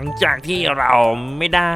ลังจากที่เราไม่ได้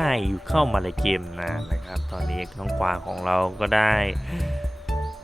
เข้ามาในเกมนานนะครับ ตอนนี้น้องกวางของเราก็ได้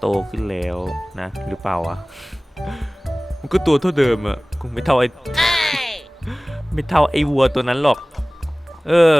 โตขึ้นแล้วนะ หรือเปล่าวะมันก็ตัวเท่าเดิมอะคงไม่เท่าไอ้ไม่เท่าไอ้วัวตัวนั้นหรอก เออ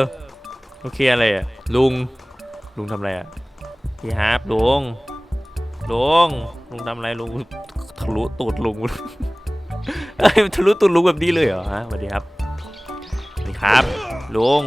โอเคอะไรอะลุง ลุงทำอะไรอะพี่ฮาร์ปลุงลุงลุงทำอะไรลุงทะลุตูดลุงเอ้ยมันทะลุตูดลุงแบบนี้เลยเหรอฮะสวัสดีครับสวัส ดีครับ ลุง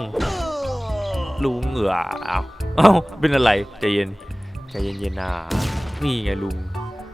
ลุงเหงื่ออ้าวเอ้าเป็นอะไรใจเย็นใจเย็นเย็นนะนี่ไงลุง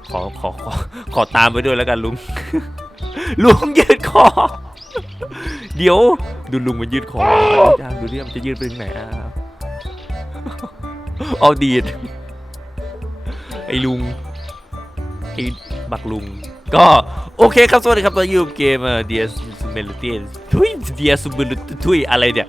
ขอขอขอขอตามไปด้วยแล้วกันลุง ลุงยืดคอ เดี๋ยวดูลุงมันยืดคอดูดิมันจะยืดไปถึงไหนอะเอาดีดไอ้ลุงไอ้บักลุง ก็โอเคครับ สวัสดีครับตอนนี้อยู่กับเกมเอ่อ DS m e l o d y ทุย DS m e l o d y ทุยอะไรเนี่ย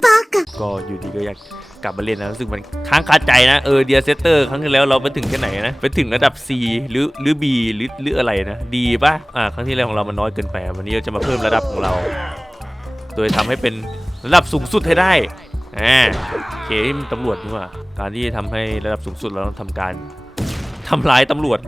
ก็อยู่ดีก็อยากกลับมาเล่นนะรู้สึกมันค้างคาใจนะเออเดียเซเตอร์ครั้งที่แล้วเราไปถึงแค่ไหนนะไปถึงระดับ C หรือหรือ B หรือหรืออะไรนะดีป่ะอ่าครั้งที่แล้วของเรามันน้อยเกินไป วันนี้เราจะมาเพิ่มระดับของเรา โดยทำให้เป็นระดับสูงสุดให้ได้อ่าโอเคนี่มันตำรวจนี่หว่าการที่ทำให้ระดับสูงสุดเราต้องทำการทำร้ายตำรวจ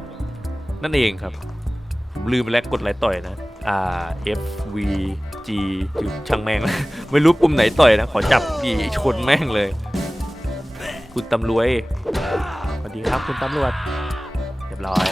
นั่นเองครับ ผมลืมไปแล้วกดอะไรต่อยนะ R F V G จุดช่างแม่ง ไม่รู้ปุ่มไหนต่อยนะ ขอจับดีชนแม่งเลย คุณตำรวจสวัสดีครับคุณตำรวจเรียบร้อย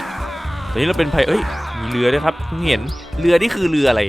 ตอนนี้เราเป็นไพเอ้ยมีเรือด้วยครับเพิ่งเห็นเรือนี่คือเรืออะไร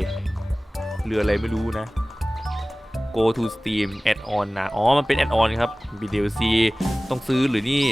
เรืออะไรไม่รู้นะ go to steam add on นะ อ๋อ มันเป็น add on ครับมี DLC ต้องซื้อหรือนี่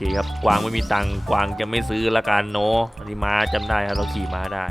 เคครับกวางไม่มีตังกวางจะไม่ซื้อละกันโนอันนี้ม้าจำได้ครับเราขี่ม้าได้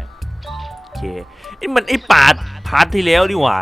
โอเคนี่มันไอ้ป่าพาร์ทที่แล้วนี่หว่า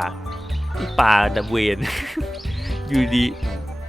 ไอ้ป่าดับเวนอยู่ดี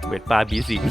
เวทปลาบีสิง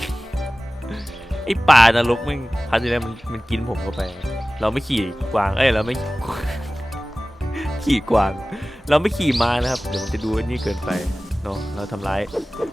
ไอ้ป่านรกแม่งพาร์ทที่แล้วมันมันกินผมเข้าไป เราไม่ขี่กวางเอ้ยเราไม่ขี่กวาง เราไม่ขี่ม้านะครับเดี๋ยวมันจะดูนี่เกินไปเนาะเราทำร้าย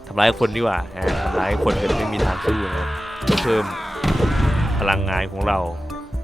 ทำร้ายคนดีกว่าทำร้ายคนเกันไม่มีทางสู้นะครับเพื่อเพิ่ม พลังงานของเรา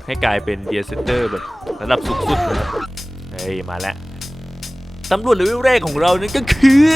ให้กลายเป็นเดียเซเตอร์แบบระดับสูงสุดนะครับเฮ้ย มาแล้วตำรวจเลเวลแรกของเรานั่นก็คือ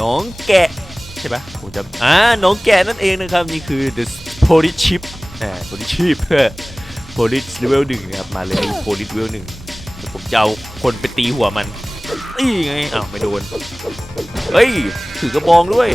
น้องแกะ ใช่ปะผมจำอ่า น้องแกะนั่นเองนะครับ นี่คือ the police chip อ่า police chip police level หนึ่งนะครับ มาเลย police level หนึ่งผมจะเอาคนไปตีหัวมันนี่ไงอ้าวไม่โดน เฮ้ย ถือกระบองด้วย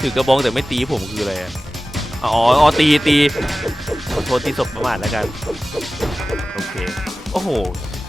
ถือกระบองแต่ไม่ตีผมคืออะไรอะ อ๋ออ๋อตีตีขอโทษที่ศพประมาทแล้วกัน โอเค โอ้โห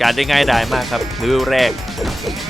การได้ง่ายดายมากครับเลเวลแรก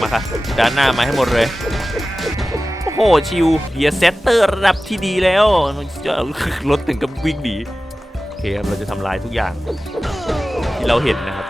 มาครับด้านหน้ามาให้หมดเลย โอ้โห ชิวเดียเซตเตอร์ระดับที่ดีแล้วจะรถถึงกับวิ่งหนีโอเคครับ เราจะทำลายทุกอย่าง ที่เราเห็นนะครับ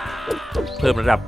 เพิ่มระดับ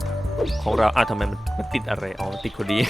ของเราอ้าวทำไมมันมันติดอะไร อ๋อ มันติดคนนี้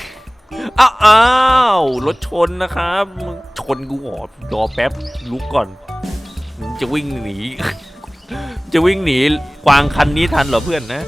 อ้าวอ้าวรถชนนะครับมึงชนกูหรอรอแป๊บลุกก่อนมึงจะวิ่งหนี จะวิ่งหนีกวางคันนี้ทันเหรอเพื่อนนะ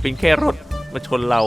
เป็นแค่รถมาชนเรา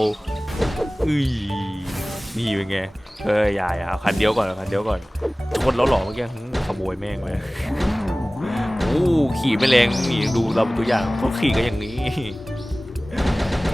อุ้ยนี่เป็นไงเอออย่าอย่าเอาคันเดียวก่อนเอาคันเดียวก่อนชนแล้วหรอเมื่อกี้ขโมยแม่งเลยโอ้ขี่ไม่แรงนี่ดูเราเป็นตัวอย่างเขาขี่กันอย่างนี้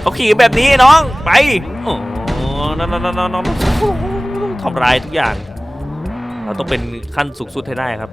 เขาขี่แบบนี้น้องไปอ๋อ นั่นนั่นนั่นนั่นทำลายทุกอย่าง เราต้องเป็นขั้นสูงสุดให้ได้ครับ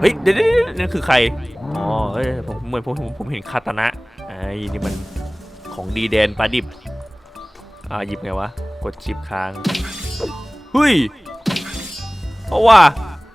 เฮ้ยเดี๋ยวนั่นคือใคร อ๋อ เฮ้ย ผมเหมือนผมผมผมเห็นคาตานะไอ้นี่มันของดีแดนปลาดิบ อ่าหยิบไงวะ กดชิปค้าง เฮ้ย เพราะว่า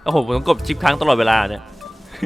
โอ้โหผมต้องกดชิปค้างตลอดเวลาเนี่ย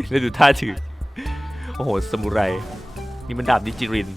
แล้วดูท่าถือ โอ้โห สมุไร นี่มันดาบดิจิริน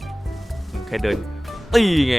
แค่เดินตีไง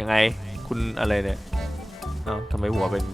ยังไง คุณอะไรเนี่ยเอ้าทำไมหัวเป็น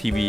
ทีวี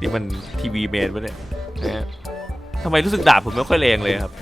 นี่มันทีวีเมนปะเนี่ยนะฮะทำไมรู้สึกดาบผมไม่ค่อยแรงเลยครับ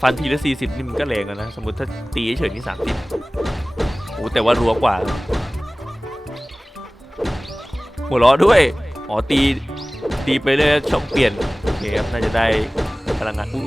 ฟันทีละสี่สิบนี่มันก็แรงแล้วนะ สมมติถ้าตีเฉยๆนี่สามสิบโอ้แต่ว่ารัวกว่า หัวเราะด้วย อ๋อตี ตีไปเรื่อยช่องเปลี่ยนโอเคครับน่าจะได้พลังงานอุ้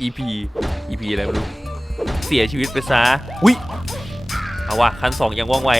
EP EP อะไรไม่รู้ เสียชีวิตไปซะอุ้ยเอาวะคันสองยังว่องไว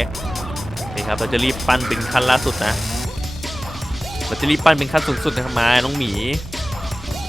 โอเคครับเราจะรีบปั้นเป็นขั้นล่าสุดนะเราจะรีบปั้นเป็นขั้นสูงสุดนะครับมาน้องหมี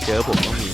เจอผมน้องหมี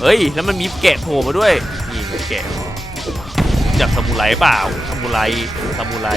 เฮ้ยแล้วมันมีแกะโผล่มาด้วยนี่แกะจากซามูไรเปล่าซามูไรซามูไร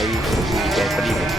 มีแกะพอดีเลย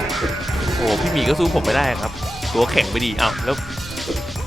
โอ้พี่หมีก็สู้ผมไม่ได้ครับ ตัวแข็งไปดีอ้าวแล้ว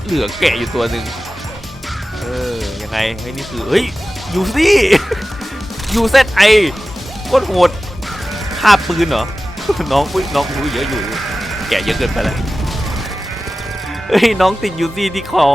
เหลือแกะอยู่ตัวหนึ่งเออยังไงเฮ้นี่คือเฮ้ย ยูซี่ยูเซตไอโคตรโหดคาบปืนเหรอ น้องอุ้ยน้องอุ้ยเยอะอยู่ แกเยอะเกินไปแล้วเฮ้ยน้องติดยูซี่ที่คอ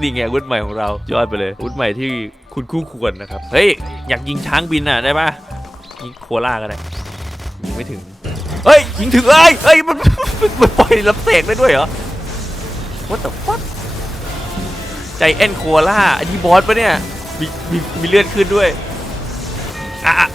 นี่ไงวุธใหม่ของเรายอดไปเลยวุธใหม่ที่คุณคู่ควรนะครับ เฮ้ย อยากยิงช้างบินอะได้ปะยิงโคล่าก็ได้ยิงไม่ถึง เฮ้ย ยิงถึงเอ้ยเฮ้ยมันมันปล่อยรับเสกได้ด้วยเหรอ What the fuck ใจแอนโคล่าอันนี้บอสปะเนี่ย มีมีมีเลือดขึ้นด้วยอะอะ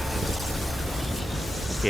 โอเค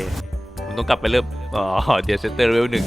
ผมต้องกลับไปเริ่ม อ๋อ เดี๋ยวเซนเตอร์เวลหนึ่ง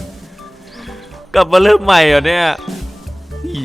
กลับมาเริ่มใหม่เหรอเนี่ย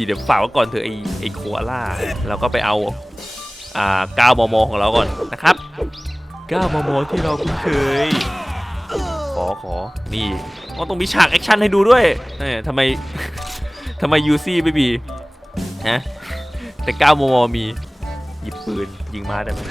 เดี๋ยวฝากไว้ก่อนเถอะไอไอโคอาล่าเราก็ไปเอา อ่า9มอมของเราก่อนนะครับ9มอมที่เราคุ้นเคย ขอขอ นี่อ๋อต้องมีฉากแอคชั่นให้ดูด้วยเอ้ยทำไม ทำไมยูซี่ไม่มีฮะแต่9มอมมี ยิบปืนยิงม้าได้ไหม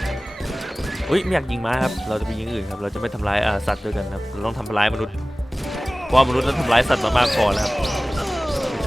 อุ้ยไม่อยากยิงม้าครับ เราจะไปยิงอื่นครับ เราจะไม่ทำร้ายอ่าสัตว์ด้วยกันครับ เราต้องทำร้ายมนุษย์ เพราะมนุษย์นั้นทำร้ายสัตว์มามากพอแล้วครับ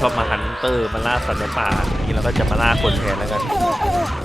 ชอบมาฮันเตอร์มาล่าสัตว์ในป่าทีนี้เราก็จะมาล่าคนแทนแล้วกัน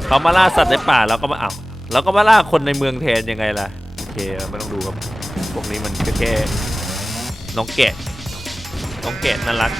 เขามาล่าสัตว์ในป่าเราก็มาเอาเราก็มาล่าคนในเมืองแทนยังไงล่ะ โอเคไม่ต้องดูครับ พวกนี้มันแค่น้องแกะ น้องแกะน่ารัก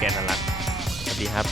แกะน่ารัก สวัสดีครับ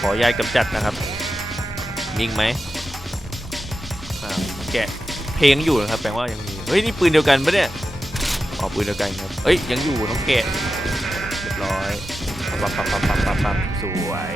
ขอยายกำจัดนะครับ นิ่งไหมอ่าแกะเพลงอยู่นะครับแปลว่ายังมีเฮ้ยนี่ปืนเดียวกันปะเนี่ยอ๋อปืนเดียวกันครับเอ้ยยังอยู่น้องแกะเรียบร้อยปั๊บปั๊บปั๊บปั๊บปั๊บปั๊บสวย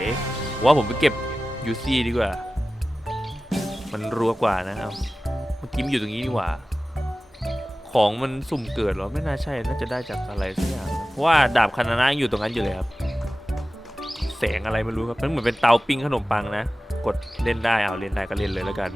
ว่าผมไปเก็บยูซี่ดีกว่า มันรัวกว่านะครับเมื่อกี้มันอยู่ตรงนี้ดีกว่า ของมันสุ่มเกิดเหรอไม่น่าใช่น่าจะได้จากอะไรสักอย่างนะเพราะว่าดาบคานานะยังอยู่ตรงนั้นอยู่เลยครับแสงอะไรไม่รู้ครับมันเหมือนเป็นเตาปิ้งขนมปังนะ กดเล่นได้เอาเล่นได้ก็เล่นเลยแล้วกัน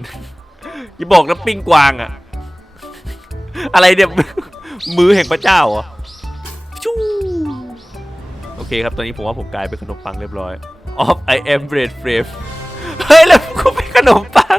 อย่าบอกนะปิ้งกวางอะอะไรเนี่ยมือแห่งพระเจ้าเหรอชูโอเคครับตอนนี้ผมว่าผมกลายเป็นขนมปังเรียบร้อย off I am bread frame เฮ้ยแล้วกูเป็นขนมปัง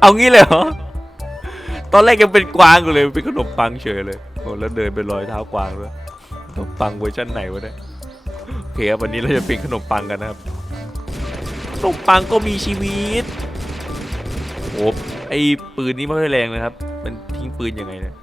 เอางี้เลยเหรอตอนแรกยังเป็นกวางอยู่เลยเป็นขนมปังเฉยเลยโอ้แล้วเดินเป็นรอยเท้ากวางด้วยขนมปังเวอร์ชันไหนวะเนี่ยโอเคครับวันนี้เราจะเป็นขนมปังกันนะครับ ขนมปังก็มีชีวิตโอ้ไอปืนนี้ไม่ค่อยแรงเลยครับ มันทิ้งปืนยังไงเนี่ย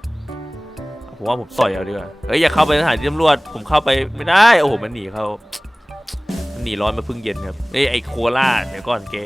ผมว่าผมต่อยเอาดีกว่าเฮ้ยอย่าเข้าไปสถานที่ตำรวจผมเข้าไปไม่ได้โอ้โหมันหนีเข้ามันหนีร้อนมาพิ่งเย็นครับเอ้ยไอโคล่าเดี๋ยวก่อนแก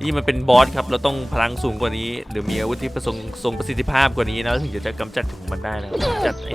นี่มันเป็นบอสครับ เราต้องพลังสูงกว่านี้ หรือมีอาวุธที่ประสงค์ทรงประสิทธิภาพกว่านี้นะถึงจะกำจัดถึงมันได้นะกำจัดไอ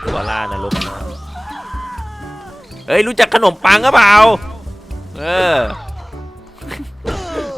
โคล่านรกนะเฮ้ยรู้จักขนมปังหรือเปล่าเออ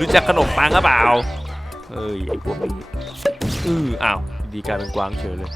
รู้จักขนมปังหรือเปล่าเอ้ยไอพวกนี้อืออ้าวดีกลายเป็นกวางเฉยเลย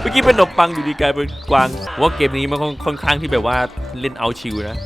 เมื่อกี้เป็นขนมปังอยู่ดีกลายเป็นกวางว่าเกมนี้มันค่อนข้างที่แบบว่าเล่นเอาชิวนะ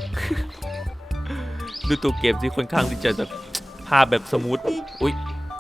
ดูตัวเกมที่ค่อนข้างที่จะแบบภาพแบบสมูทอุ้ย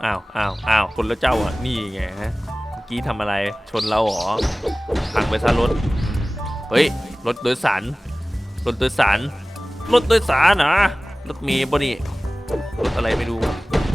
อ้าวอ้าวอ้าวคนละเจ้าอะนี่ไงฮะเมื่อกี้ทำอะไรชนเราเหรอพังไปซะรถเฮ้ยรถโดยสารรถโดยสารรถโดยสารนะ รถเมีบนี่รถอะไรไม่รู้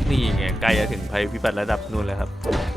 นี่ไงใกล้จะถึงภัยพิบัติระดับนู่นแล้วครับ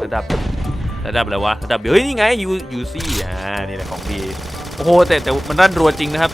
ระดับระดับอะไรวะระดับเฮ้ยนี่ไงยูยูซี่อ่านี่แหละของดีโอ้โหแต่แต่มันรันรัวจริงนะครับ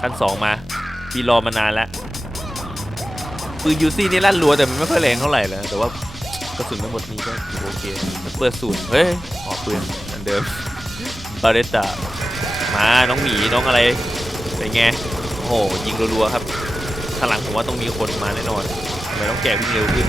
ขั้นสองมาพี่รอมานานแล้วปืนยูซี่นี่ลั่นรัวแต่มันไม่ค่อยแรงเท่าไหร่แล้วแต่ว่ากระสุนทั้งหมดนี้ก็โอเคเปิดสูตรเฮ้ยออกปืนอันเดิมบาเรตตามาน้องหมีน้องอะไรเป็นไง โอ้โห ยิงรัวๆครับข้างหลังผมว่าต้องมีคนมาแน่นอนทำไมต้องแก่วิ่งเร็วขึ้น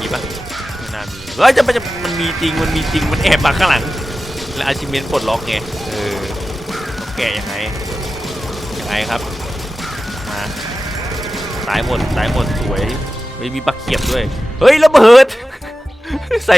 มีปะไม่น่ามีเฮ้ยจะมันจะมันมีจริงมันมีจริงมันแอบมาข้างหลัง และอาชิเมนปลดล็อกไงเออต้องแก่ยังไงยังไงครับมาตายหมดตายหมดสวยไม่มีปักเขียบด้วย เฮ้ยระเบิด ใส่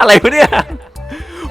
อะไรวะเนี่ย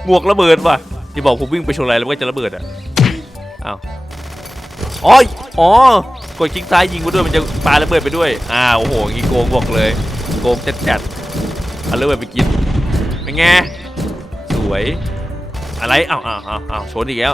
หมวกระเบิดว่ะที่บอกผมวิ่งไปชนอะไรแล้วก็จะระเบิดอะ อ้าวอ๋ออ๋อกดคลิกซ้ายยิงไปด้วยมันจะปาระเบิดไปด้วยอ้าวโอ้โหงี้โกงบอกเลยโกงจัดจัดๆเอาระเบิดไปกินเป็นไงสวยอะไรอ้าวอ้าวอ้าวอ้าวชนอีกแล้ว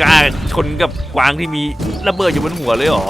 กล้าชนกับกวางที่มีระเบิดอยู่บนหัวเลยเหรอ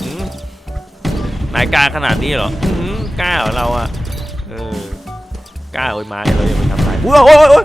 หืมนายกล้าขนาดนี้เหรอหืมกล้าเหรอเราอะเออกล้าโอ้ยไม้เราอย่าไปทำลายอุ้ยโอ้ยโอ้ย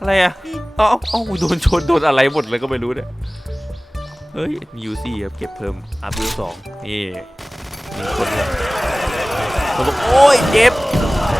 อะไรอะเอ้าเอ้าเอ้าโดนชนโดนอะไรหมดเลยก็ไม่รู้เนี่ย เฮ้ยมียูซี่ครับเก็บเพิ่มอัพยูสองนี่มีคนเนี่ยผมบอกโอ้ยเจ็บ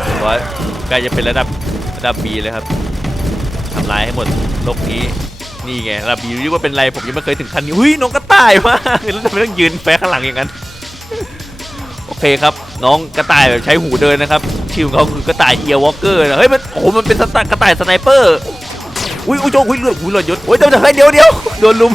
เรียบร้อยใกล้จะเป็นระดับระดับบีเลยครับทำลายให้หมดโลกนี้นี่ไงระดับีเรียกว่าเป็นไรผมยังไม่เคยถึงขั้นนี้หุ้ยน้องกระต่ายมากแล้วทำไมต้องยืนแฝงข้างหลังอย่างนั้นโอเคครับ น้องกระต่ายแบบใช้หูเดินนะครับชื่อของเขาคือกระต่ายเอียร์วอลเกอร์นะเฮ้ยมันโอ้โหมันเป็นสตากระต่ายสไนเปอร์อุ้ยอุ้ยโจ้อุ้ยเลือดอุ้ยเลือดยศโอ้ยเดี๋ยวเดี๋ยวเดี๋ยวเดี๋ยวโดนลุม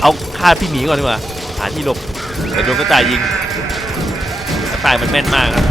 เอาฆ่าพี่หมีก่อนดีกว่าหาที่หลบแต่โดนกระต่ายยิงกระต่ายมันแม่นมากอะ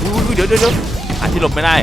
อุ้ยอุ้ยเดี๋ยวเดี๋ยวเดี๋ยวหาที่หลบไม่ได้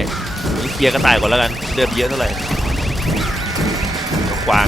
เคลียร์กระต่ายก่อนแล้วกันเดือดเยอะเท่าไหร่กวาง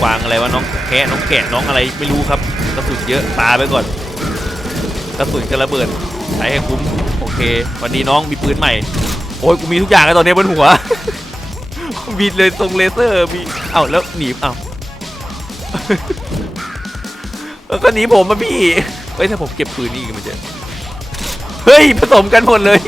กวางอะไรวะน้องแคะน้องแกะน้องอะไรไม่รู้ครับกระสุนเยอะปาไปก่อน ระสุนกระเบิดใช้ให้คุ้มโอเค วันนี้น้องมีปืนใหม่ โอ้ยกูมีทุกอย่างเลยตอนนี้บนหัวมีเลยทรงเลเซอร์มีเอ้าแล้วหนีเอ้าแล้วก็หนีผมมาพี่เฮ้ยถ้าผมเก็บปืนนี่มันจะเฮ้ยผสมกันหมดเลย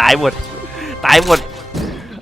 ตายหมด ตายหมด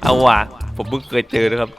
เอาว่ะผมเพิ่งเคยเจอนะครับ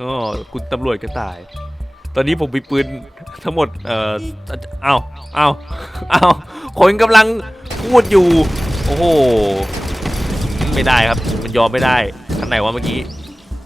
อ๋อคุณตำรวจก็ตาย ตอนนี้ผมมีปืนทั้งหมด เอ่อเอาเอาเอาคนกำลังพูดอยู่ โอ้โห ไม่ได้ครับ มันยอมไม่ได้ทันไหนวะเมื่อกี้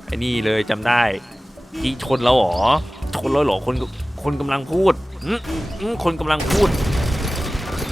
ไอ้นี่เลยจำได้กี่ชนแล้วเหรอ ชนแล้วหรอ คน คนกำลังพูดอืมอืมคนกำลังพูด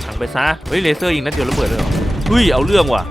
ถังไปซะ เฮ้ยเลเซอร์ยิงนัดเดียวระเบิดเลยเหรอ เฮ้ย เอาเรื่องว่ะ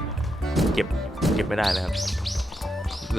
เก็บ เก็บไม่ได้นะครับ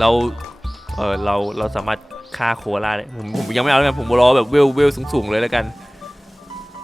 เรา เออเรา เราสามารถ ฆ่าโคอาล่าได้ผมผมยังไม่เอาเลยกันผมรอแบบเวลเวลสูงๆเลยแล้วกัน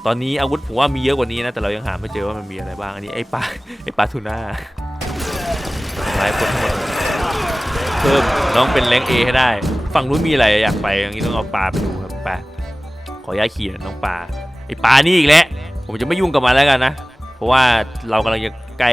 ตอนนี้อาวุธผมว่ามีเยอะกว่านี้นะ แต่เรายังหาไม่เจอว่ามันมีอะไรบ้าง อันนี้ไอ้ปลาไอ้ปลาทูน่าหลายคนทั้งหมดเพิ่มน้องเป็นแรงเอให้ได้ ฝั่งนู้นมีอะไรอยากไปอย่างนี้ต้องเอาปลาไปดูครับปลาขอย้ายขี่นะน้องปลาไอ้ปลานี่อีกแล้วผมจะไม่ยุ่งกับมันแล้วกันนะ เพราะว่าเรากำลังจะใกล้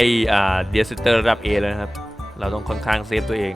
เดียสเตอร์ระดับ A แล้วนะครับ เราต้องค่อนข้างเซฟตัวเอง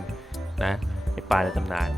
นะไอ้ปลาในตำนาน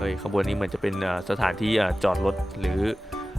เฮ้ยขบวนนี้เหมือนจะเป็นสถานที่จอดรถหรือ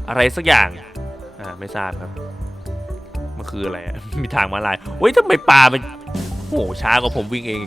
อะไรสักอย่างอ่าไม่ทราบครับมันคืออะไรมีทางมาลายเฮ้ยทำไมปลามันโอ้โหช้ากว่าผมวิ่งเอง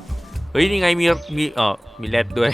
เฮ้ยนี่ไงมีมีเออมีแรดด้วย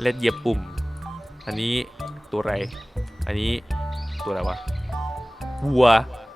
แรดเหยียบปุ่ม อันนี้ตัวอะไร อันนี้ตัวอะไรวะวัว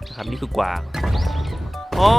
นะครับนี่คือกวางอ๋อ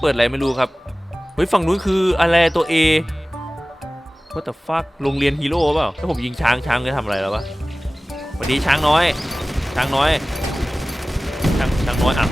เปิดอะไรไม่รู้ครับเฮ้ยฝั่งนู้นคืออะไรตัว A What the fuck โรงเรียนฮีโร่เปล่าถ้าผมยิงช้างช้างจะทำอะไรแล้ววะวัสดีช้างน้อย ช้างน้อยช้างช้างน้อยอะ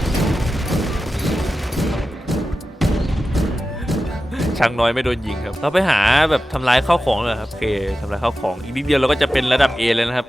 ช้างน้อยไม่โดนยิงครับ เราไปหาแบบทำลายข้าวของเลยครับโอเคทำลายข้าวของอีกนิดเดียวเราก็จะเป็นระดับ A เลยนะครับ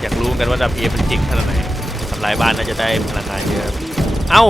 อยากรู้กันว่าระดับ A มันเจ๋งขนาดไหนทำลายบ้านน่าจะได้พลังงานเยอะครับเอ้า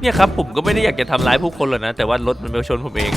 เนี่ยครับผมก็ไม่ได้อยากจะทำร้ายผู้คนหรอกนะ แต่ว่ารถมันมาชนผมเอง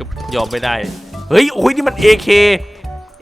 ก็ยอมไม่ได้ เฮ้ยโอ้ยนี่มัน AK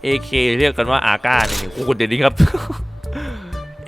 AK เรียกกันว่าอาก้าเนี่ยโอ้โหเดี๋ยวนี้ครับ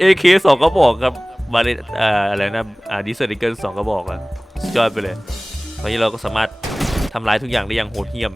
AK สองกระบอกครับมาเลอ่าอะไรนะอ่าดิสเซอร์ดิเกิลสองกระบอกอะสุดยอดไปเลยตอนนี้เราก็สามารถทำลายทุกอย่างได้อย่างโหดเหี้ยม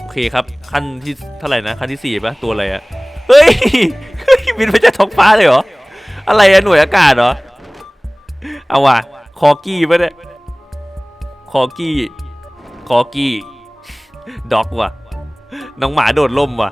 โอเคครับ ขั้นที่เท่าไหร่นะ ขั้นที่สี่ปะตัวอะไรอะเฮ้ยเฮ้ยบินไปจากท้องฟ้าเลยเหรอ อะไรอะหน่วยอากาศเหรอ เอาว่ะคอกี้ปะเนี่ยคอกี้คอกี้ ด็อกว่ะ น้องหมาโดดล่มว่ะ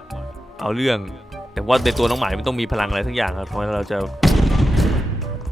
เอาเรื่อง แต่ว่าในตัวน้องหมามันต้องมีพลังอะไรทั้งอย่างครับ เพราะเราจะ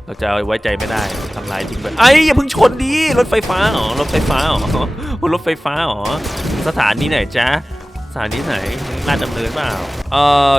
เราจะไว้ใจไม่ได้ทำลายทิ้งไป ไอ้อย่าเพิ่งชนดิ รถไฟฟ้าเหรอรถไฟฟ้าเหรอรถไฟฟ้าเหรอสถานีไหนจ๊ะ สถานีไหนลาดดำเนินเปล่า เออ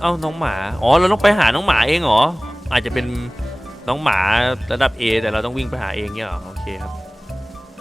เอ้าน้องหมา อ๋อ เราต้องไปหาน้องหมาเองเหรอ อาจจะเป็นน้องหมาระดับ A แต่เราต้องวิ่งไปหาเองเนี่ยเหรอ โอเคครับ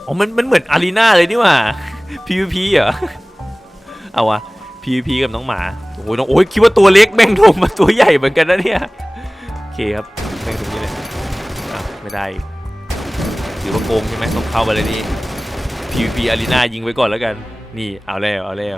อ๋อมันมันเหมือนอารีนาเลยนี่หว่า PVP เหรอ เอาวะ PVP กับน้องหมา โอ้ยน้องโอ้ยคิดว่าตัวเล็กแม่งโดนมาตัวใหญ่เหมือนกันนะเนี่ย โอเคครับแม่งตรงนี้เลยอะไม่ได้ถือว่าโกงใช่ไหมต้องเข้าไปเลยนี่ PVP อารีนายิงไว้ก่อนแล้วกัน นี่เอาแล้วเอาแล้ว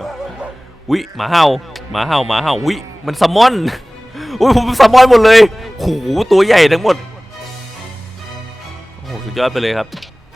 อุ้ยหมาเห่าหมาเห่าหมาเห่าอุ้ยมันซัมมอนอุ้ยผมซัมมอนหมดเลยโหตัวใหญ่ทั้งหมดโอ้โหสุดยอดไปเลยครับ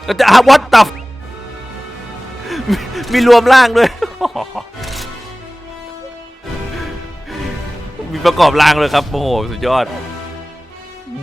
แล้วจะวัดตับมีรวมร่างด้วย มีประกอบร่างเลยครับ โอ้โห สุดยอด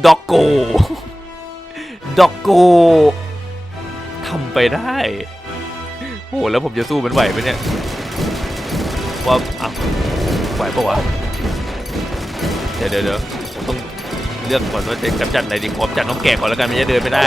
ด็อกโก ด็อกโกทำไปได้ โอ้โห แล้วผมจะสู้มันไหวไหมเนี่ย ว่าอะไหวปะวะ เดี๋ยวเดี๋ยวเดี๋ยวผมต้องเลือกก่อนว่าจะกำจัดอะไรดีขอจัดน้องแก่ก่อนแล้วกันไมันจะเดินไม่ได้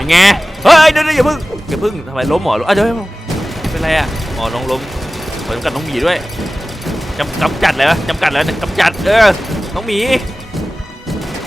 เป็นไงเฮ้ยเดี๋ยวเดี๋ยวอย่าพิ่งอย่าพิ่งทำไมล้มหรออะเดี๋ยวไม่เป็นไรอะอ๋อน้องล้มขอจำกัดน้องหมีด้วยจำจำกัดเลยนะจำกัดแล้วนะจำกัดเออน้องหมี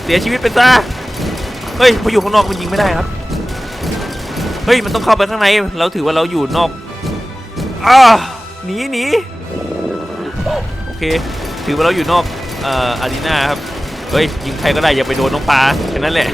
เสียชีวิตไปซะเฮ้ยพออยู่ข้างนอกมันยิงไม่ได้ครับเฮ้ยมันต้องเข้าไปข้างในเราถือว่าเราอยู่นอกอ่าหนีหนีโอเค ถือว่าเราอยู่นอกเอ่ออารีนาครับเฮ้ยยิงใครก็ได้อย่าไปโดนน้องปลาแค่นั้นแหละ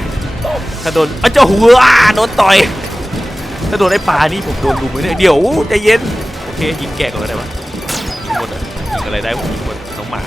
ถ้าโดนอ้าวเจ้าหัวโดนต่อยถ้าโดนไอ้ปลานี่ผมโดนลุมเลยเนี่ยเดี๋ยวใจเย็นโอเคยิงแกะก่อนก็ได้ปะยิงหมดอะยิงอะไรได้ผมยิงหมดน้องหมา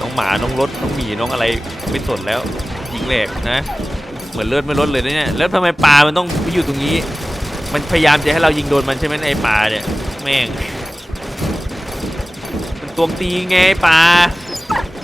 น้องหมาน้องรถน้องหมีน้องอะไรไม่สนแล้วยิงแหลกนะ เหมือนเลือดไม่ลดเลยนะเนี่ยแล้วทำไมปลามันต้องไปอยู่ตรงนี้ มันพยายามจะให้เรายิงโดนมันใช่ไหมไอ้ปลาเนี่ยแม่งมันตวงตีไงปลา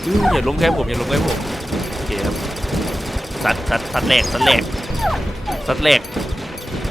อื้ออย่าล้มแค่ผมอย่าล้มแค่ผม สัตว์สัตว์สัตว์แหลกสัตว์แหลกสัตว์แหลก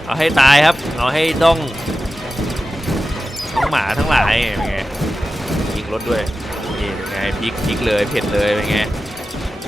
เอาให้ตายครับ เอาให้ด้องน้องหมาทั้งหลายเป็นไงยิงรถด้วยนี่เป็นไงพลิกพลิกเลยเผ็ดเลยเป็นไง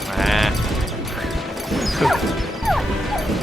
มา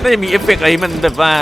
น่าจะมีเอฟเฟกต์อะไรมันแบบว่า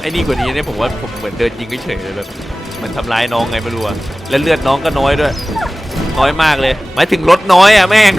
ไอ้นี่กว่านี้เนี่ยผมว่าผมเหมือนเดินยิงเฉยเลยแบบเหมันทำร้ายน้องไงไม่รู้อะแล้วเลือดน้องก็น้อยด้วย น้อยมากเลย หมายถึงลดน้อยอะแม่ง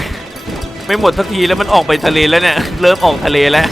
ไม่หมดสักทีแล้วมันออกไปทะเลแล้วเนี่ย เริ่มออกทะเลแล้ว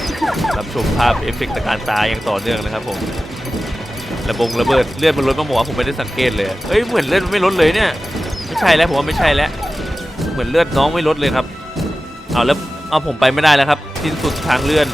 รับชมภาพเอฟเฟกต์การตาอย่างต่อเนื่องนะครับผมระบงระเบิดเลือดมันลดมาหมอผมไม่ได้สังเกตเลยเฮ้ยเหมือนเลือดมันไม่ลดเลยเนี่ย ไม่ใช่แล้วผมว่าไม่ใช่แล้ว เหมือนเลือดน้องไม่ลดเลยครับ เอาแล้วเอาผมไปไม่ได้แล้วครับสิ้นสุดทางเลื่อน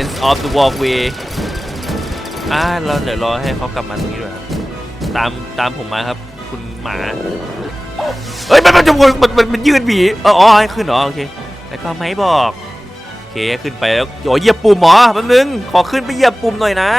end of the walkway อ่าเราเดี๋ยวรอให้เขากลับมาตรงนี้ด้วยครับตามตามผมมาครับ คุณหมา เฮ้ยมันมันจะวนมันมันมันยืนบีเอออ๋อให้ขึ้นเหรอโอเคแล้วก็ไม่บอกโอเคขึ้นไปแล้วโอ้ยเหยียบปุ่มเหรอแป๊บนึงขอขึ้นไปเหยียบปุ่มหน่อยนะ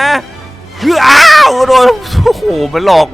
เฮ้ยอ้าวโดนโอ้โหมันหลอก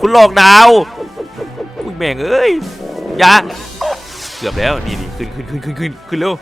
คุณหลอกดาวอุ้ยแม่งเอ้ยยาเกือบแล้วนี่นี่ขึ้นขึ้นขึ้นขึ้นขึ้นขึ้นเร็ว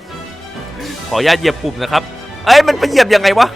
ขออนุญาตเหยียบปุ่มนะครับเอ้ยมันไปเหยียบยังไงวะ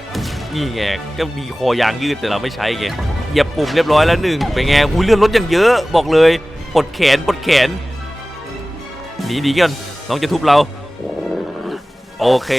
นี่ไงก็มีคอยางยืดแต่เราไม่ใช้ไงเหยียบปุ่มเรียบร้อยแล้วหนึ่งเป็นไงอุ้ยเลื่อนรถอย่างเยอะบอกเลย ปลดแขนปลดแขนหนีหนีกันน้องจะทุบเรา โอเค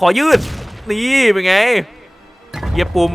ขอยืด นี่เป็นไงเยียบปุ่ม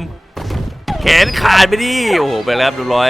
แขนขาดไปดิโอ้โหไปแล้วครับเรียบร้อย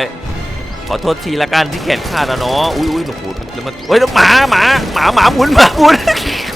ขอโทษทีละกันที่แขนขาดนะเนาะอุ้ยอุ้ยโอ้โหแล้วมันเฮ้ยแล้วหมาหมาหมาหมาหมุนหมาหมุน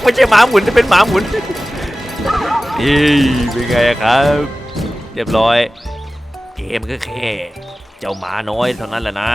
ไม่ใช่หมาหมุนจะเป็นหมาหมุนนี่เป็นไงครับ เรียบร้อย เกมก็แค่ เจ้าหมาน้อยเท่านั้นแหละนะ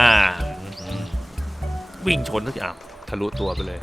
วิ่งชนสักอย่างทะลุตัวไปเลย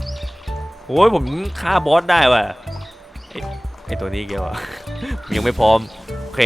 โอ้ยผมฆ่าบอสได้ว่ะไอไอตัวนี้เกี่ยวอะยังไม่พร้อมโอเค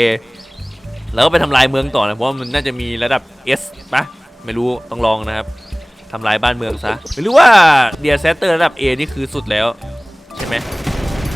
แล้วก็ไปทำลายเมืองต่อนะเพราะว่ามันน่าจะมีระดับ S ปะไม่รู้ต้องลองนะครับทำลายบ้านเมืองซะหรือว่าเดียเซตเตอร์ระดับ A นี่คือสุดแล้ว ใช่ไหม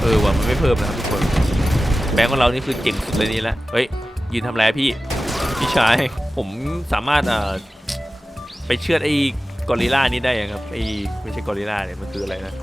เออว่ะมันไม่เพิ่มนะครับทุกคน แบงค์ของเรานี่คือเจ๋งสุดเลยนี่แล้วเฮ้ยยืนทำอะไรพี่ พี่ชาย ผมสามารถเอ่อไปเชือดไอ้กอริลล่านี่ได้ยังครับไอ้ไม่ใช่กอริลล่าเนี่ยมันคืออะไรนะ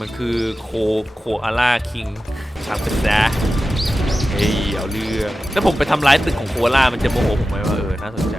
มันคือโคโคอาล่าคิงชาเป็นแซะเฮ้ยเอาเรื่องแล้วผมไปทำร้ายตึกของโคอาล่ามันจะโมโหผมไหมว่าเออน่าสนใจ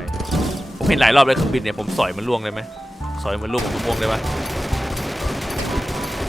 ผมเห็นหลายรอบเลยเครื่องบินเนี่ยผมสอยมันล่วงได้ไหมสอยมันล่วงผมม่วงได้ปะ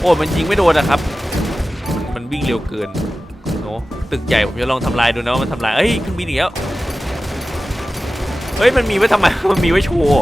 โอ้ยมันยิงไม่โดนนะครับ มันมันวิ่งเร็วเกิน โน้ตึกใหญ่ผมจะลองทำลายดูนะว่ามันทำลายเอ้ยเครื่องบินอีกแล้วเฮ้ยมันมีไว้ทำไมมันมีไว้โชว์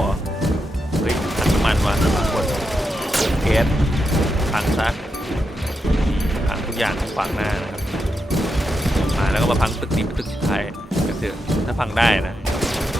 เฮ้ยถังน้ำมันมาทุกคนแก๊สพังซะพังทุกอย่างขวางหน้านะครับมาแล้วก็มาพังตึกนี้ตึกสุดท้ายก็เถอะถ้าพังได้นะ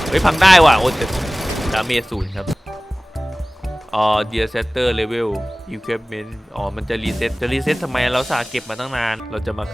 เฮ้ยพังได้ว่ะโอ้แต่ดาเมจศูนย์ครับอ๋อเดียเซตเตอร์เลเวลยูเคปเมนอ๋อ มันจะรีเซ็ต จะรีเซ็ตทำไม เราสาเก็บมาตั้งนาน เราจะมา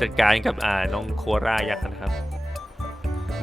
จัดการกับอ่าน้องโครายักษ์นะครับ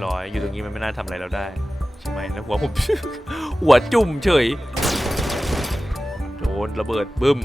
ร้อยอยู่ตรงนี้มันไม่น่าทำอะไรเราได้ใช่ไหมแล้วหัวผม หัวจุ่มเฉยโดนระเบิดบึ้ม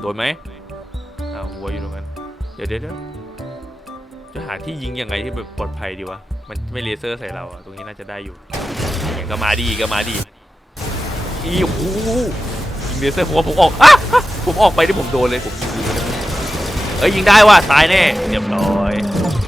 โดนไหมอ้าวหัวอยู่ตรงนั้นเดี๋ยวเดี๋ยวจะหาที่ยิงยังไงที่แบบปลอดภัยดีวะมันไม่เลเซอร์ใส่เราอะตรงนี้น่าจะได้อยู่อย่างก็มาดีก็มาดีอีโอ้ยิงเลเซอร์ผมว่าผมออกอะอะผมออกไปที่ผมโดนเลยผมยิง เอ้ยยิงได้ว่ะตายแน่เรียบร้อย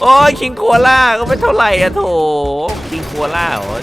โอ้ยคิงโคล่าก็ไม่เท่าไหร่อะโถคิงโคล่าเหรอ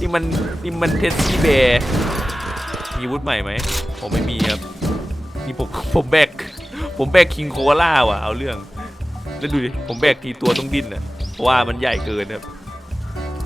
นี่มันนี่มันเทสซี่เบย์มีวุธใหม่ไหมผมไม่มีครับนี่ผมผมแบกผมแบกคิงโคล่าว่ะเอาเรื่องแล้วดูดิผมแบกทีตัวต้องดิ้นอะเพราะว่ามันใหญ่เกินครับ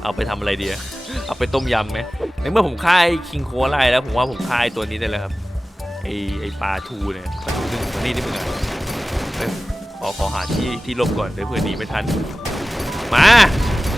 เอาไปทำอะไรดีเอาไปต้มยำไหมในเมื่อผมค่ายคิงโคไลแล้วผมว่าผมค่ายตัวนี้ได้แล้วครับ ไอไอปลาทูเนี่ยปลาทูนึ่งตัวนี้นี่มึงอะเฮ้ยขอขอหาที่ที่หลบก่อนเดี๋ยวเพื่อนหนีไม่ทัน มา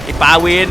ไอปลาเวน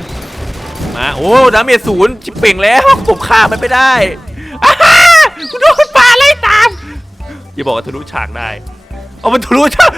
มาโอ้ดาเมจศูนย์ชิบเป่งแล้วผมฆ่ามันไม่ได้อ้ากูโดนปลาไล่ตามอย่าบอกว่าทะลุฉากได้เอามันทะลุฉาก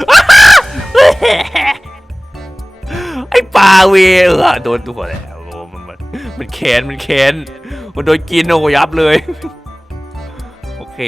ไอ้ปลาเวเออโดนตัวแล้วโอ้มันมันมันแค้นมันแค้นมันโดนกินโอ้ยับเลย เค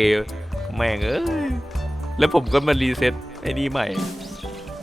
แม่งเอ้ยแล้วผมก็มารีเซ็ตไอ้นี่ใหม่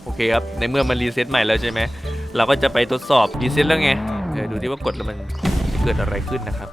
โอเคครับ ในเมื่อมันรีเซ็ตใหม่แล้วใช่ไหม เราก็จะไปทดสอบรีเซ็ตแล้วไง เออดูที่ว่ากดแล้วมันจะเกิดอะไรขึ้นนะครับ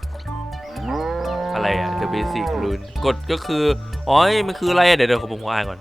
อะไรอะ the basic rule กดก็คือ อ๋อ มันคืออะไรอะเดี๋ยวเดี๋ยวผมอ่านก่อน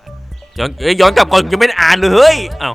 ย้อนเอ้ยย้อนกลับก่อนยังไม่ได้อ่านเลยเฮ้ยอ้าว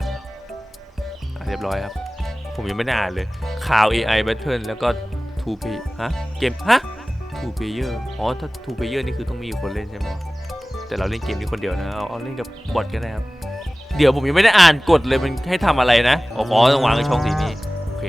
อะเรียบร้อยครับ ผมยังไม่ได้อ่านเลยข่าว AI Battle แล้วก็ 2 p ฮะ เกม ฮะ 2 player อ๋อถ้า2 player นี่คือต้องมีคนเล่นใช่ไหมแต่เราเล่นเกมนี้คนเดียวนะเอาเอาเล่นกับบอทก็ได้ครับเดี๋ยวผมยังไม่ได้อ่านกฎเลยมันให้ทำอะไรนะอ๋อต้องวางในช่องสีนี้โอเค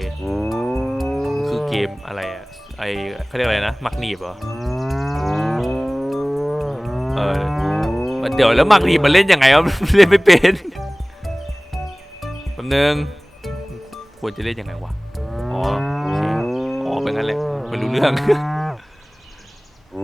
คือเกมอะไรอะไอเขาเรียกอะไรนะมักหนีบเหรอเออเดี๋ยวแล้วมักหนีบมันเล่นยังไงวะเล่นไม่เป็นแป๊บนึงควรจะเล่นยังไงวะอ๋อโอเคอ๋อเป็นงั้นแหละไม่รู้เรื่อง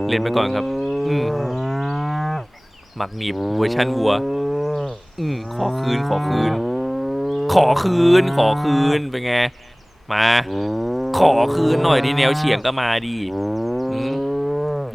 เล่นไปก่อนครับ อืมหมักหนีบเวอร์ชันวัว อืมขอคืนขอคืน ขอคืน ขอคืนเป็นไง มา ขอคืนหน่อยดีแนวเฉียงก็มาดีอืม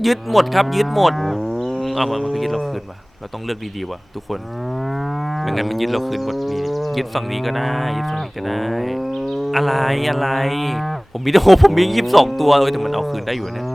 ยึดหมดครับ ยึดหมดอืมเอามามันก็ยึดเราคืนว่ะเราต้องเลือกดีๆว่ะทุกคนไม่งั้นมันยึดเราคืนหมดนี่ยึดฝั่งนี้ก็ได้ยึดฝั่งนี้ก็ได้ อะไรอะไร ผมมีโอ้โหผมมียี่สิบสองตัวเลยแต่มันเอาคืนได้อยู่เนี่ย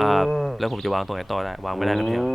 อ่าแล้วผมจะวางตรงไหนต่อได้ วางไม่ได้แล้วไม่ใช่เหรอ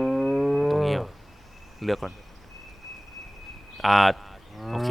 ตรงนี้เหรอเลือกก่อน อ่า โอเค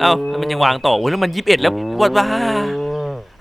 เอ้าแล้วมันยังวางต่อโอ้ยแล้วมันยี่สิบเอ็ดแล้ววัดว่า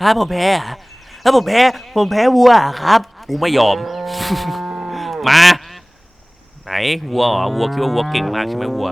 ฮะผมแพ้อะแล้วผมแพ้ ผมแพ้วัวอะครับ กูไม่ยอม มา ไหนวัวเหรอวัวคิดว่าวัวเก่งมากใช่ไหมวัว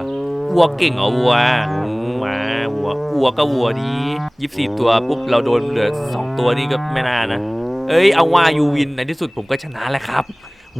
วัวเก่งเหรอวัวอืมมาวัววัวก็วัวดียี่สิบสี่ตัวปุ๊บเราโดนเหลือสองตัวนี่ก็ไม่น่านะ เอ้ยเอาว่ายูวินในที่สุดผมก็ชนะแล้วครับ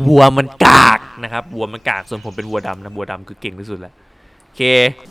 วัวมันกากนะครับวัวมันกากส่วนผมเป็นวัวดำนะวัวดำคือเก่งที่สุดแหละโอเค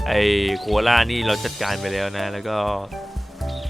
ไอโคอาล่านี่เราจัดการไปแล้วนะ แล้วก็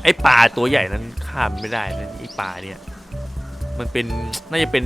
ไอปลาตัวใหญ่นั้นข้ามไม่ได้นะไอปลาเนี่ยมันเป็นน่าจะเป็น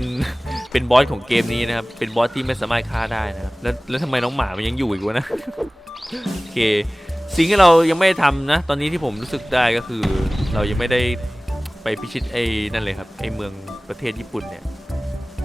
เป็นบอสของเกมนี้นะครับ เป็นบอสที่ไม่สามารถฆ่าได้นะครับ แล้วแล้วทำไมน้องหมามันยังอยู่อีกวะนะโอเค สิ่งที่เรายังไม่ได้ทำนะ ตอนนี้ที่ผมรู้สึกได้ก็คือ เรายังไม่ได้ ไปพิชิตไอ้นั่นเลยครับไอ้เมืองประเทศญี่ปุ่นเนี่ย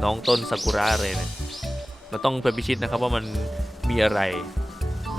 น้องต้นซากุระอะไรเนี่ยเราต้องไปพิชิตนะครับว่ามันมีอะไร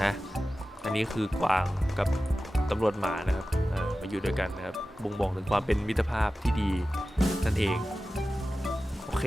นะ อันนี้คือกวางกับตำรวจหมานะครับมาอยู่ด้วยกันนะครับบ่งบอกถึงความเป็นมิตรภาพที่ดีนั่นเอง โอเค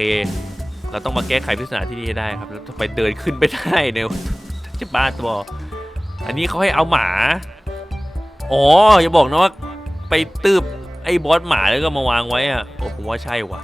เราต้องมาแก้ไขปริศนาที่นี่ให้ได้ครับแล้วทำไมเดินขึ้นไม่ได้เนี่ยจะบ้าตัวอันนี้เขาให้เอาหมา อ๋ออย่าบอกนะว่าไปตืบ ไอ้บอสหมาแล้วก็มาวางไว้อะโอ้ผมว่าใช่ว่ะ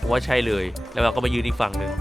ผมว่าใช่เลย แล้วเราก็มายืนอีกฝั่งหนึ่ง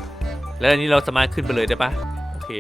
แล้วอันนี้เราสามารถขึ้นไปเลยได้ปะโอเค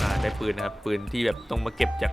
อ่าได้ปืนนะครับปืนที่แบบต้องมาเก็บจาก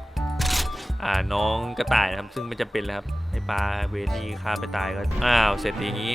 อ่าน้องกระต่ายนะครับ ซึ่งไม่จำเป็นแล้วครับไอ้ปลาเวนี่ฆ่าไปตายก็อ้าวเสร็จอย่างนี้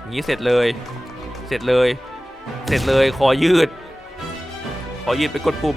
อย่างนี้เสร็จเลย เสร็จเลย เสร็จเลยคอยืดขอยืดไปกดปุ่ม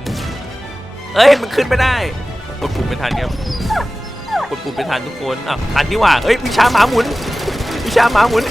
เอ้ย มันขึ้นไม่ได้ กดปุ่มไม่ทันครับ กดปุ่มไม่ทันทุกคนอะทันนี่ว่าเอ้ยวิชาหมาหมุน วิชาหมาหมุน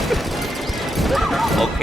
โอเค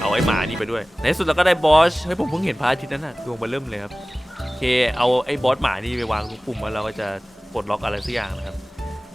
เอาไอ้หมานี่ไปด้วย ในที่สุดเราก็ได้บอสเฮ้ยผมเพิ่งเห็นพระอาทิตย์นั้นน่ะดวงมาเริ่มเลยครับโอเคเอาไอ้บอสหมานี่ไปวางตรงปุ่มแล้วเราก็จะปลดล็อกอะไรสักอย่างนะครับ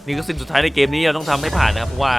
นี่ก็สิ่งสุดท้ายในเกมนี้เราต้องทำให้ผ่านนะครับเพราะว่า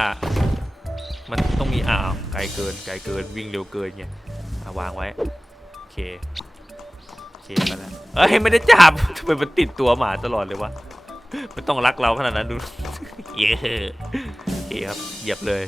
มันต้องมีอ้าวไกลเกินไกลเกินวิ่งเร็วเกินไงอะวางไว้โอเค เคไปแล้วเอ้ยไม่ได้จับทำไมมันติดตัวหมาตลอดเลยวะมันต้องรักเราขนาดนั้นดูเย้โอเคครับเหยียบเลย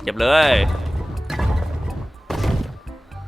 เหยียบเลย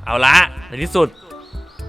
เอาละในที่สุด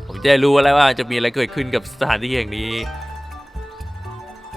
ผมจะได้รู้แล้วว่าจะมีอะไรเกิดขึ้นกับสถานที่แห่งนี้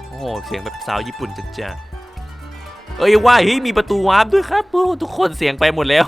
โอ้โหเสียงแบบสาวญี่ปุ่นจัดจ้าเอ้ยว่าเฮ้ยมีประตูวาร์ปด้วยครับโอ้ทุกคนเสียงไปหมดแล้ว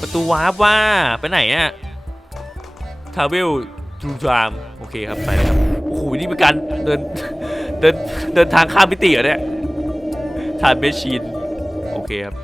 ประตูวาร์ปว่าไปไหนอะทาเวล จูจามโอเคครับไปเลยครับโอ้โหนี่เป็นการเดินเดินเดินทางข้ามมิติเหรอเนี่ยทานเมชชีนโอเคครับ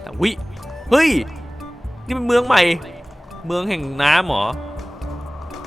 แต่วิเฮ้ยนี่มันเมืองใหม่ เมืองแห่งน้ำเหรอ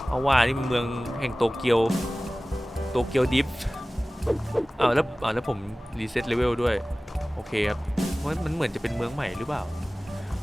เอาว่านี่มันเมืองแห่งโตเกียวโตเกียวดิฟอ้าวแล้วอ้าวแล้วผมรีเซ็ตเลเวลด้วยโอเคครับมันมันเหมือนจะเป็นเมืองใหม่หรือเปล่า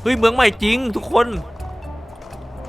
เฮ้ยเมืองใหม่จริงทุกคน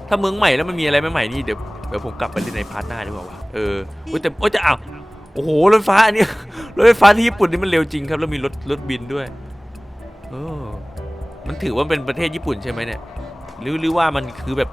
ถ้าเมืองใหม่แล้วมันมีอะไรใหม่ๆนี่เดี๋ยว ดี๋ยวผมกลับไปเล่นในพาร์ทหน้าดีกว่าวะเออโอ้ยแต่โอ้ยจะอ้าวโอ้โหรถไฟฟ้าอันนี้รถไฟฟ้าที่ญี่ปุ่นนี่มันเร็วจริงครับแล้วมีรถรถบินด้วยเออมันถือว่าเป็นประเทศญี่ปุ่นใช่ไหมเนี่ยหรือหรือว่ามันคือแบบ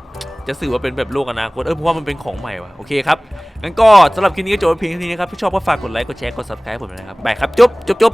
จะสื่อว่าเป็นแบบโลกอนาคตเออเพราะว่ามันเป็นของใหม่ว่ะโอเคครับงั้นก็สำหรับคลิปนี้ก็จบไว้เพียงเท่านี้นะครับถ้าชอบก็ฝากกดไลค์กดแชร์กด subscribe ผมด้วยนะครับบายครับจบจบจบ